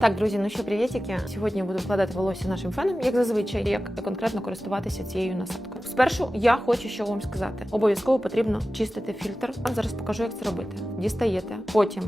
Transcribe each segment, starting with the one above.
Так, друзі, ну що, привітики. Сьогодні буду вкладати волосся нашим феном, як зазвичай, як конкретно користуватися цією насадкою. Спершу я хочу що вам сказати. Обов'язково потрібно чистити фільтр. Я зараз покажу, як це робити. Дістаєте, потім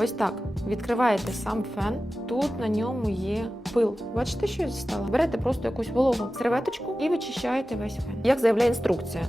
ось так відкриваєте сам фен. Тут на ньому є пил. Бачите, що стало? Берете просто якусь вологу серветочку і вичищаєте весь фен. Як заявляє інструкція,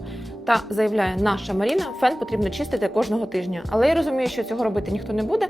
та заявляє наша Маріна, фен потрібно чистити кожного тижня. Але я розумію, що цього робити ніхто не буде.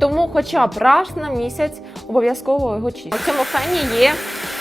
Тому, хоча б раз на місяць обов'язково його чистити. У цьому фені є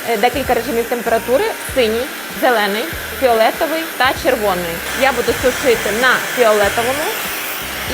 е, декілька режимів температури: синій, зелений, фіолетовий та червоний. Я буду сушити на фіолетовому.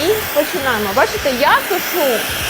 І починаємо. Бачите, я сушу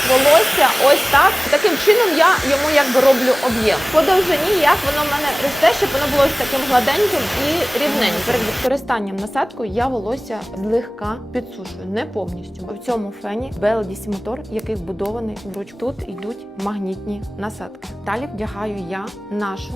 волосся ось так. Таким чином я йому якби роблю об'єм. По довжині, як воно в мене росте, щоб воно було ось таким гладеньким і рівненьким. Перед використанням насадкою я волосся злегка підсушую, не повністю. В цьому фені BLDC мотор, який вбудований в ручку. Тут йдуть магнітні насадки. Далі вдягаю я нашу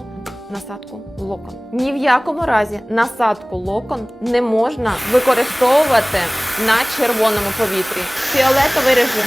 насадку локон. Ні в якому разі насадку локон не можна використовувати на червоному повітрі. Фіолетовий режим.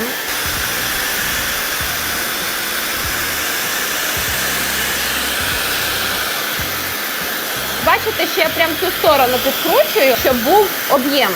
Бачите, я прям цю сторону підкручую, щоб був об'єм.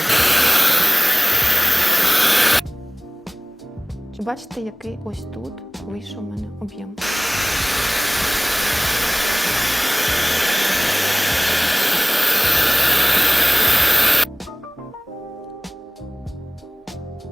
Чи бачите, який ось тут вийшов у мене об'єм?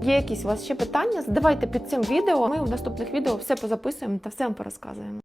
Є якісь у вас ще питання? Задавайте під цим відео. Ми в наступних відео все позаписуємо та все вам порозказуємо.